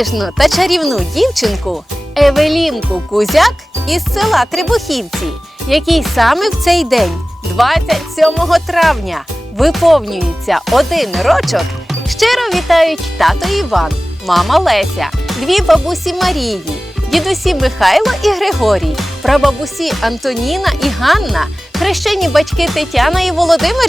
ніжну та чарівну дівчинку Евелінку Кузяк із села Трибухівці, який саме в цей день, 27 травня, виповнюється один рочок, щиро вітають тато Іван, мама Леся, дві бабусі Марії, дідусі Михайло і Григорій, прабабусі Антоніна і Ганна, хрещені батьки Тетяна і Володимир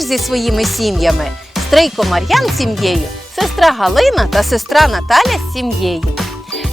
зі своїми сім'ями, Стрийко Мар'ян з сім'єю, сестра Галина та сестра Наталя з сім'єю.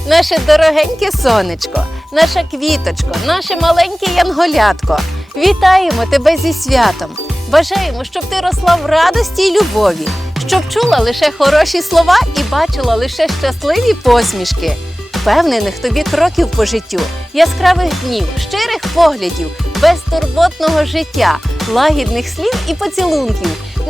Наше дорогеньке сонечко, наша квіточко, наше маленьке янголятко. Вітаємо тебе зі святом! Бажаємо, щоб ти росла в радості й любові, щоб чула лише хороші слова і бачила лише щасливі посмішки. Впевнених тобі кроків по життю, яскравих днів, щирих поглядів, безтурботного життя, лагідних слів і поцілунків,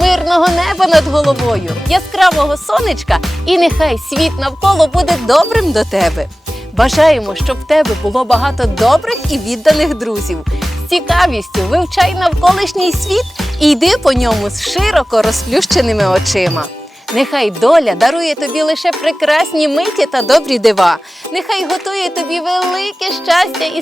мирного неба над головою, яскравого сонечка, і нехай світ навколо буде добрим до тебе. Бажаємо, щоб в тебе було багато добрих і відданих друзів. З цікавістю вивчай навколишній світ і йди по ньому з широко розплющеними очима. Нехай доля дарує тобі лише прекрасні миті та добрі дива. Нехай готує тобі велике щастя і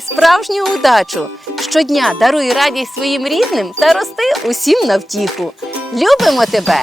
справжню удачу. Щодня даруй радість своїм рідним та рости усім на втіху. Любимо тебе!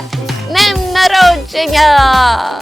Днем народження!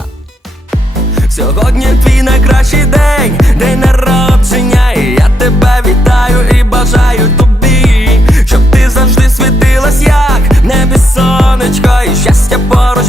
Сьогодні твій найкращий день, день народження, і я тебе вітаю і бажаю тобі, щоб ти завжди світилась, як небі сонечко, і щастя поруч